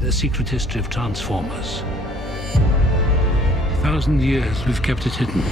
The secret history of Transformers. A thousand years we've kept it hidden.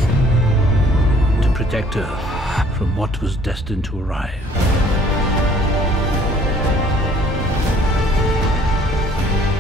To protect Earth from what was destined to arrive.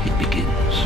It begins.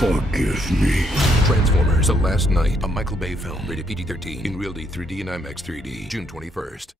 Forgive me. Transformers: The Last Knight, a Michael Bay film, rated PG-13, in Real 3D and IMAX 3D, June 21st.